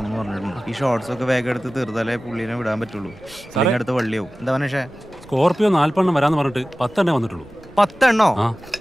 പോണെന്ന് പറഞ്ഞിട്ടുണ്ട്. ഈ ഷോർട്സ് ഒക്കെ വേഗം എടുത്ത് തീർത്താലേ പുള്ളിനെ വിടാൻ പറ്റുള്ളൂ. അല്ലെങ്കിൽ അടുത്ത വള്ളിയാവും. എന്താ പറഞ്ഞേ സ്കോർപ്പിയോ നാൽപ്പെണ്ണം വരാന്ന് പറഞ്ഞിട്ട് പത്തെണ്ണേ വന്നിട്ടുള്ളൂ. പത്തെണ്ണോ.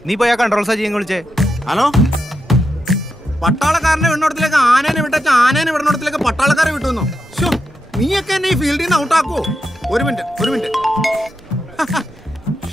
നീ പോയാ കൺട്രോൾ സജീവം വിളിച്ചേ. ഹലോ? പട്ടാളക്കാരനെ വിടുന്നിടത്തിലേക്ക് ആനേനെ വിട്ടച്ച ആനേനെ വിടുന്നിടത്തിലേക്ക് പട്ടാളക്കാരെ വിട്ടുന്നോ ശോ നീയൊക്കെ എന്നെ ഈ ഫീൽഡിൽ നിന്ന് ഔട്ടാക്കുവോ ഒരു മിനിറ്റ് ഒരു minute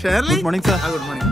Shirley? Good morning sir good morning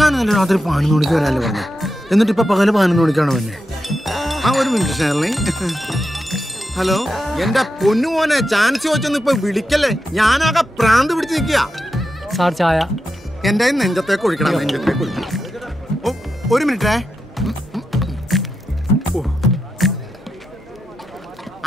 ഞാൻ ഇന്നലെ രാത്രി പതിനൊന്ന് മണിക്ക് വരാല്ലേ പറഞ്ഞു എന്നിട്ട് ഇപ്പൊ പകൽ പതിനൊന്ന് മണിക്കാണ് വന്നെ? ആ ഒരു മിനിറ്റ് ഷേർലി. ഹലോ? എന്റെ പൊന്നുമോനെ ചാൻസ് ചോദിച്ചൊന്നും ഇപ്പൊ വിളിക്കല്ലേ? ഞാനാകെ പ്രാന്ത് പിടിച്ച് നിൽക്കുക സാർ ചായ. എന്റെ നെഞ്ചത്തേക്ക് ഒഴിക്കണം നെഞ്ചത്തേക്ക് ഒഴിക്കണം. ഓ ഒരു മിനിറ്റേ.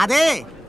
അതെ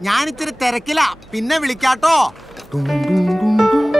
ഞാൻ ഇത്തിരി തിരക്കില. പിന്നെ വിളിക്കാട്ടോ.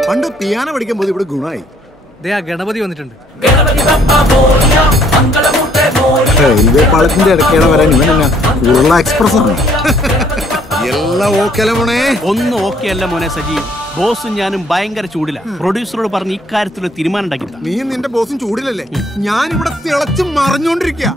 പണ്ട് പിയാനോ പഠിക്കുമ്പോൾ പോയി ഇവിടെ ഗുണായി. ദേ ആ ഗണപതി വന്നിട്ടുണ്ട്. റെയിൽവേ പാളത്തിന്റെ ഇടയ്ക്കേടെ വരാൻ. ഇവനെന്നാ ഉരുള എക്സ്പ്രസ് ആണ് എല്ലാം ഓക്കെ അല്ലേ മോണേ ഒന്നും ഓക്കെ അല്ല മോനെ സജി. ബോസും ഞാനും ഭയങ്കര ചൂടില. പ്രൊഡ്യൂസറോട് പറഞ്ഞ് ഇക്കാര്യത്തിൽ തീരുമാനം ഉണ്ടാക്കി നീ നിന്റെ ബോസും ചൂടിലല്ലേ? ഞാൻ ഇവിടെ തിളച്ച് മറിഞ്ഞോണ്ടിരിക്കുക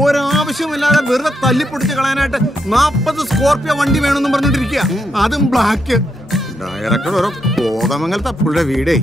ഒരാവശ്യമില്ലാതെ വെറുതെ തല്ലിപ്പൊടിച്ച് കളയാനായിട്ട് നാപ്പത് സ്കോർപ്പിയോ വണ്ടി വേണമെന്ന് പറഞ്ഞിട്ടിരിക്കുക അതും ബ്ലാക്ക് ഡയറക്ടർ ഓരോ കോതമംഗലത്തെ പുള്ളിയുടെ വീടേ.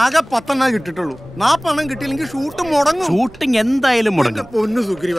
ആകെ പത്തെണ്ണ കിട്ടിട്ടുള്ളൂ നാപ്പെണ്ണം കിട്ടിയില്ലെങ്കിൽ ഷൂട്ട് മുടങ്ങും. ഷൂട്ടിംഗ് എന്തായാലും മുടങ്ങും. പൊന്നു സുഗ്രീവ.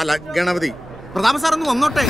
അല്ല ഗണപതി. പ്രതാപ സാർ ഒന്ന് വന്നോട്ടെ.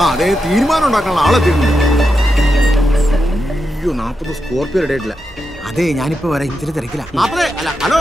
ആ അതെ തീരുമാനം ഉണ്ടാക്കാനുള്ള ആളെത്തിയിട്ടുണ്ട് അയ്യോ നാപ്പത് സ്കോർപ്പിയോ ഇടയിട്ടില്ല. അതെ ഞാനിപ്പോ വരാം. ഇത്തിരി തിരക്കില്ല നാപ്പതേ അല്ല ഹലോ.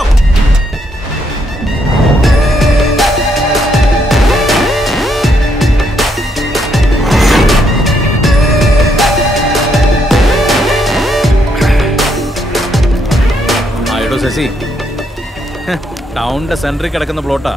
ശശി ടൗണിന്റെ സെന്ററിൽ കിടക്കുന്ന പ്ലോട്ടാ.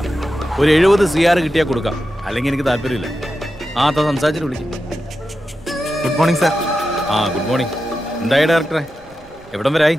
ഒരു എഴുപത് സി ആർ കിട്ടിയാൽ കൊടുക്കാം. അല്ലെങ്കിൽ എനിക്ക് താല്പര്യമില്ല. ആ താ സംസാരിച്ചിട്ട് വിളിക്കും. ഗുഡ് മോർണിംഗ് സാർ ആ ഗുഡ് മോർണിംഗ് എന്തായി ഡയറക്ടറെ എവിടം വരായി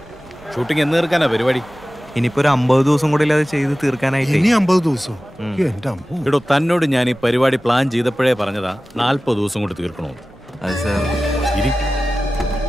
ഷൂട്ടിംഗ് എന്ന് തീർക്കാനാ പരിപാടി? ഇനിയിപ്പോ ഒരു അമ്പത് ദിവസം കൂടി അത് ചെയ്ത് തീർക്കാനായിട്ട്? ഇനി അമ്പത് ദിവസം. എടോ തന്നോട് ഞാൻ ഈ പരിപാടി പ്ലാൻ ചെയ്തപ്പോഴേ പറഞ്ഞതാ നാൽപ്പത് ദിവസം കൊണ്ട് തീർക്കണോ അത് സാർ ഇനി?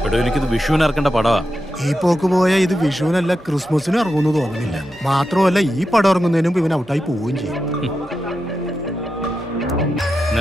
എടോ എനിക്കിത് വിഷുവിന് ഇറക്കേണ്ട പടവാ. ഈ പോക്ക് പോയ ഇത് വിഷുവിനല്ല ക്രിസ്മസിന് ഇറങ്ങുന്നു തോന്നുന്നില്ല. മാത്രമല്ല ഈ പടം ഇറങ്ങുന്നതിന് മുമ്പ് ഇവൻ ഔട്ടായി പോവുകയും ചെയ്യും.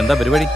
എന്താ പരിപാടി?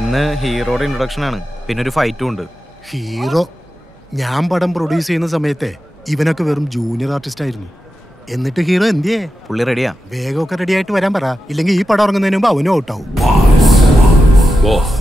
ഇന്ന് ഹീറോയുടെ ഇൻട്രൊഡക്ഷൻ ആണ്. പിന്നെ ഒരു ഫൈറ്റും ഉണ്ട്. ഹീറോ ഞാൻ പടം പ്രൊഡ്യൂസ് ചെയ്യുന്ന സമയത്തെ ഇവനൊക്കെ വെറും ജൂനിയർ ആർട്ടിസ്റ്റ് ആയിരുന്നു. എന്നിട്ട് ഹീറോ എന്തിയേ പുള്ളി റെഡിയാ വേഗമൊക്കെ റെഡി ആയിട്ട് വരാൻ പറ. ഇല്ലെങ്കിൽ ഈ പടം ഇറങ്ങുന്നതിന് മുമ്പ് അവനും ഔട്ടാവും ബോസ്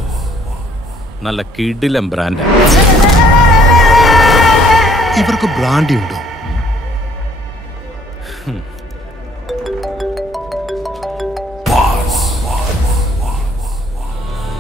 നല്ല കിടിലം ബ്രാൻഡ് ഇവർക്ക് ബ്രാൻഡി ഉണ്ടോ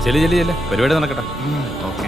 ചെല്ലി ചെല്ലി ചെല്ല. പരിപാടി നടക്കട്ടെ. ഓക്കെ.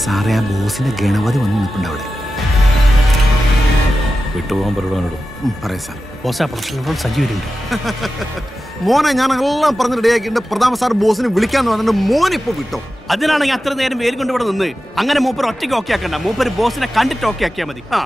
സാറേ ആ ബോസിന്റെ ഗണപതി വന്ന് നിൽപ്പുണ്ട് അവിടെ. വിട്ടുപോകാൻ പരിപാടി പറയാം സാർ. ബോസ് ആ പ്രശ്നങ്ങൾ സജി വരുന്നുണ്ട് മോനെ ഞാൻ എല്ലാം പറഞ്ഞ് റെഡിയാക്കിയിട്ട് പ്രതാപ സാർ ബോസിനെ വിളിക്കാന്ന് പറഞ്ഞിട്ട് മോൻ ഇപ്പൊ വിട്ടോ. അതിനാണെങ്കിൽ അത്ര നേരം വേര് കൊണ്ട് ഇവിടെ നിന്ന് അങ്ങനെ മൂപ്പർ ഒറ്റയ്ക്ക് ഓക്കെ ആക്കണ്ട. മൂപ്പർ ബോസിനെ കണ്ടിട്ട് ഓക്കെ ആക്കിയാൽ മതി. ആ.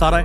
സാറേ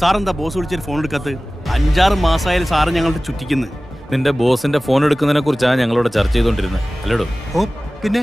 സാറെന്താ ബോസ് വിളിച്ചൊരു ഫോൺ എടുക്കാത്ത അഞ്ചാറ് മാസമായാലും സാറ് ഞങ്ങളുടെ ചുറ്റിക്കുന്നു. നിന്റെ ബോസിന്റെ ഫോൺ എടുക്കുന്നതിനെ കുറിച്ചാണ് ഞങ്ങളോട് ചർച്ച ചെയ്തോണ്ടിരുന്നത് അല്ലേടോ? ഓ പിന്നെ?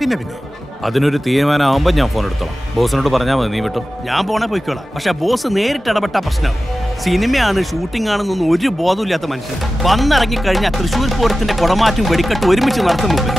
പിന്നെ പിന്നെ? അതിനൊരു തീരുമാനമാകുമ്പോൾ ഞാൻ ഫോൺ എടുത്തോളാം. ബോസിനോട് പറഞ്ഞാൽ മതി നീ വിട്ടു. ഞാൻ പോണേ പോയിക്കോളാം. പക്ഷെ ബോസ് നേരിട്ട് ഇടപെട്ട പ്രശ്നം. സിനിമയാണ് ഷൂട്ടിംഗ് ആണെന്നൊന്നും ഒരു ബോധമില്ലാത്ത മനുഷ്യൻ. വന്നിറങ്ങി കഴിഞ്ഞാൽ തൃശ്ശൂർ പൂരത്തിന്റെ കുടമാറ്റും വെടിക്കെട്ട് ഒരുമിച്ച് നടത്തും മുമ്പ്.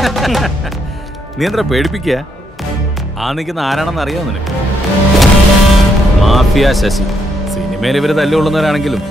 നീ എന്താ പേടിപ്പിക്കുക ആ നിൽക്കുന്ന ആരാണെന്ന് അറിയാമോ നിനക്ക്? മാഫിയ ശശി. സിനിമയിൽ ഇവർ തല്ലുകൊള്ളുന്നവരാണെങ്കിലും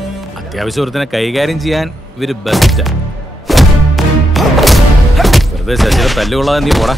അത്യാവശ്യം ഒരുത്തിനെ കൈകാര്യം ചെയ്യാൻ ഇവർ ബെസ്റ്റാ. വെറുതെ ശശിയുടെ തല്ലുകൊള്ളാതെ നീ പോടാ.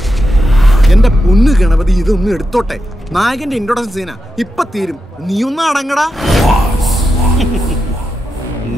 എന്റെ പൊന്ന് ഗണപതി ഇതൊന്നും എടുത്തോട്ടെ. നായകന്റെ ഇൻട്രോഡക്ഷൻ സീനാ ഇപ്പൊ തീരും. നീ ഒന്ന് അടങ്ങടാ.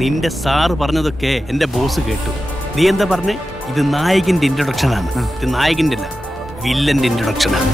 നിന്റെ സാറ് പറഞ്ഞതൊക്കെ എന്റെ ബോസ് കേട്ടു. നീ എന്താ പറഞ്ഞേ? ഇത് നായകന്റെ ഇൻട്രൊഡക്ഷൻ ആണ്. ഇത് നായകന്റെ അല്ല വില്ലന്റെ ഇൻട്രൊഡക്ഷൻ ആണ്.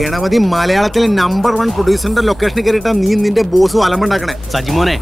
ഗണപതി മലയാളത്തിലെ നമ്പർ വൺ പ്രൊഡ്യൂസറിന്റെ ലൊക്കേഷനിൽ കയറിയിട്ട നീ നിന്റെ ബോസ് അലമ്പുണ്ടാക്കണേ സജിമോനെ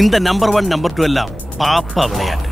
in the number one number two എല്ലാം പാപ്പ വിളയാട്ട്.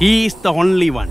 ഹീസ് ദ ഓൺലി വൺ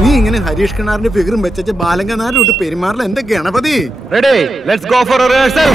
നീ ഇങ്ങനെ ഹരീഷ് കിണാറിന്റെ ഫിഗറും വെച്ച ബാലങ്കനാരിലോട്ട് പെരുമാറില്ല എന്റെ Ganapathi? Ready let's go for rehearsal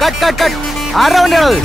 cut cut cut ആരുടെ വണ്ടിയാണത്?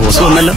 ബോസ് വന്നല്ലോ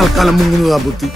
തൽക്കാലം മുങ്ങുന്നതാ ബുദ്ധി.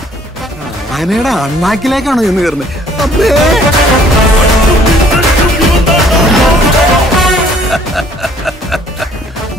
ആനയുടെ അണ്ണാക്കിലേക്കാണ് എന്ന് കയറുന്നത്.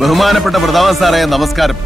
ബഹുമാനപ്പെട്ട പ്രധാന സാറേ നമസ്കാരം.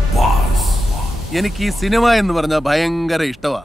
എനിക്ക് ഈ സിനിമ എന്ന് പറഞ്ഞ ഭയങ്കര ഇഷ്ടമാ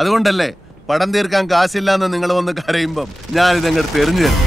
അതുകൊണ്ടല്ലേ പടം തീർക്കാൻ കാശില്ലാന്ന് നിങ്ങൾ വന്ന് കരയുമ്പം ഞാൻ ഇതങ്ങോട്ട് തെരഞ്ഞു തരും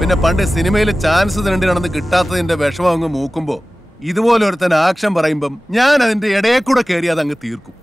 പിന്നെ പണ്ട് സിനിമയിൽ ചാൻസ് തരണ്ടി നടന്ന് കിട്ടാത്തതിന്റെ വിഷമം അങ്ങ് മൂക്കുമ്പോ ഇതുപോലെ ഒരുത്തൻ ആക്ഷൻ പറയുമ്പം ഞാൻ അതിന്റെ ഇടയെ കൂടെ കയറി അത് അങ്ങ് തീർക്കും.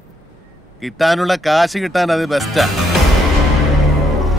കിട്ടാനുള്ള കാശ് കിട്ടാൻ അത് ബെസ്റ്റാ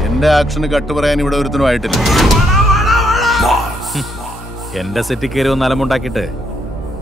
എന്റെ ആക്ഷന് കട്ട് പറയാൻ ഇവിടെ ഒരുത്തനും ആയിട്ടില്ല. എന്റെ സെറ്റിൽ കയറി ഒന്ന് അലമുണ്ടാക്കിയിട്ട്?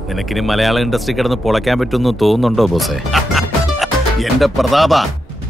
നിനക്കിനി മലയാള ഇൻഡസ്ട്രി കിടന്ന് പൊളയ്ക്കാൻ പറ്റുമെന്ന് തോന്നുന്നുണ്ടോ ബോസേ? എന്റെ പ്രതാപ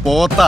പോത്ത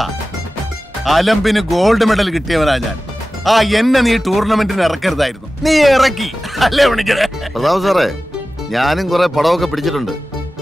അലമ്പിന് ഗോൾഡ് മെഡൽ കിട്ടിയവനാ ഞാൻ. ആ എന്നെ നീ ടൂർണമെന്റിന് ഇറക്കരുതായിരുന്നു. നീ ഇറക്കി. അല്ലേ വിളിക്കണേ? പ്രതാപ് സാറേ ഞാനും കുറെ പടമൊക്കെ പിടിച്ചിട്ടുണ്ട്.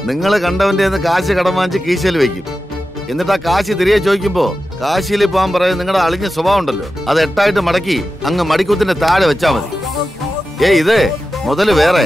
നിങ്ങൾ കണ്ടവന്റെ കാശ് കടം വാങ്ങിച്ച് കീശയിൽ വെക്കും. എന്നിട്ട് ആ കാശി തിരികെ ചോദിക്കുമ്പോ കാശിയിൽ പോകാൻ പറയും നിങ്ങളുടെ അളിഞ്ഞ സ്വഭാവം ഉണ്ടല്ലോ. അത് എട്ടായിട്ട് മടക്കി അങ്ങ് മടിക്കുത്തിന്റെ താഴെ വെച്ചാ മതി. ഏ ഇത് മുതൽ വേറെ.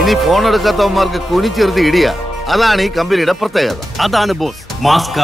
ഇനി ഫോൺ എടുക്കാത്തവന്മാർക്ക് കുനിച്ചിരുത്തി ഇടിയ. അതാണ് ഈ കമ്പനിയുടെ പ്രത്യേകത. അതാണ് ബോസ്. മാസ്ക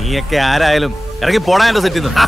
നീയൊക്കെ ആരായാലും ഇറങ്ങി പോടാ എന്റെ സെറ്റിൽ നിന്ന്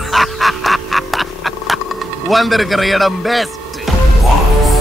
ബെസ്റ്റ്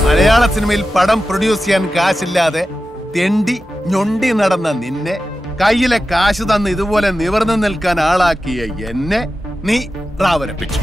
മലയാള സിനിമയിൽ പടം പ്രൊഡ്യൂസ് ചെയ്യാൻ കാശില്ലാതെ തെണ്ടി ഞൊണ്ടി നടന്ന നിന്നെ കയ്യിലെ കാശ് തന്ന് ഇതുപോലെ നിവർന്നു നിൽക്കാൻ ആളാക്കിയ എന്നെ നീ പ്രാവരപ്പിച്ചു.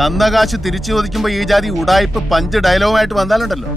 തന്ന കാശ് തിരിച്ചു ചോദിക്കുമ്പോ ഈ ജാതി ഉടായ്പ് പഞ്ച് ഡയലോഗുമായിട്ട് വന്നാലുണ്ടല്ലോ.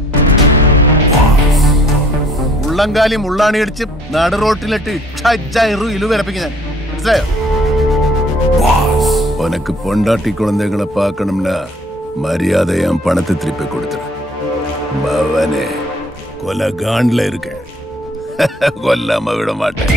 ഉള്ളങ്കാലി മുള്ളാണി അടിച്ച് നട റോട്ടിലിട്ട് ഇഷ്ടു ഇലു വരപ്പിക്കും ഞാൻ. മനസ്സിലായോ? ഉനക്ക് പൊണ്ടാട്ടി കുഴന്തകളെ പാക്കണം மரியாதை என் பணத்தை திருப்பி கொடுத்துரு மவனே கொலை காண்ட்ல இருக்க கொல்லாம விட மாட்டேன்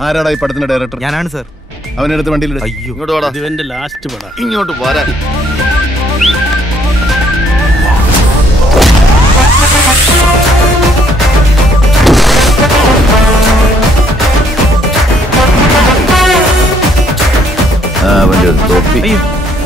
ആരാടാ ഈ പടത്തിന്റെ ഡയറക്ടർ ഞാനാണ് സർ അവനെടുത്ത് വണ്ടിയിൽ ഇങ്ങോട്ട് വാടാ ഇവന്റെ ലാസ്റ്റ് പട ഇങ്ങോട്ട് പോരാ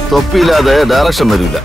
തൊപ്പിയില്ലാതെ ഡയറക്ഷൻ വരില്ല